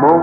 মন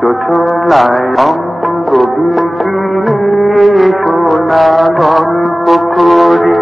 চোচলায় অঙ্গ ভিজিয়ে সোনা গল্প করে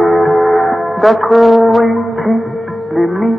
দেখো ওই ঝিলিমি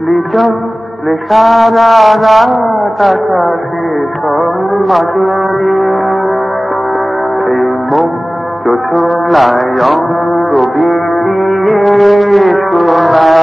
লিজলে সারা রাত আকাশে সমাজরে এই মন চোচলায় অঙ্গ ভিজিয়ে সোনা গল্প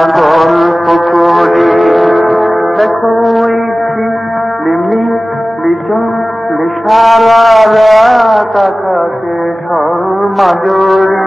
সারা রাত আকাশে সমাজরে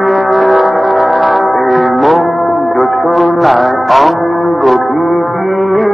এই মন জোছনায় অঙ্গ ভিজিয়ে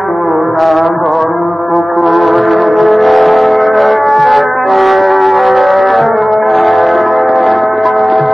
সোনা গল্প করে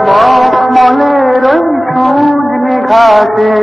মখমলের ওই সুজনি ঘাটে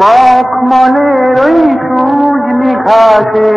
মখমলের ওই ঘাটে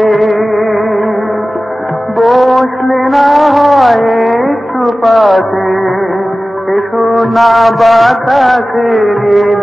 বসলে না হয় একটু পাশে, এসো না বাতাসে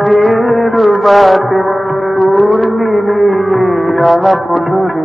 দের বাতে মিলিয়ে আলাপ ধরে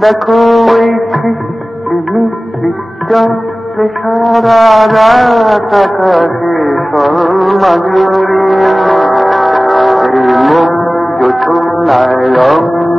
দেখো ওই সারা রাত আকাশে মুখ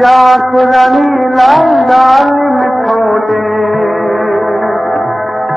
যা রানী লাল ডালিম ঠোঁটে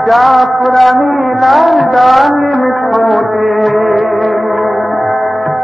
যা পুরানি লাল ডালিম ঠোঁটে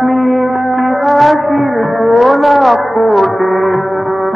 মিষ্টি হাসির গোলা ফোটে,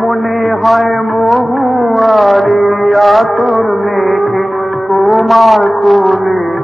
মনে হয় মহুয়ারে আতর মেঘে তোমার কোলে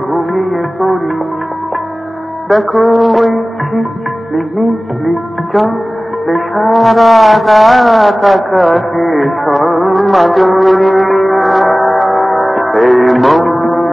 দেখো ওই মিলি চলে সারা রাত আকাশে সলমাজরি এই মন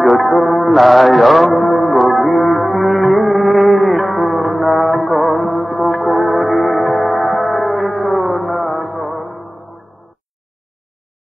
যত লায়ঙ্গ ভিজিয়ে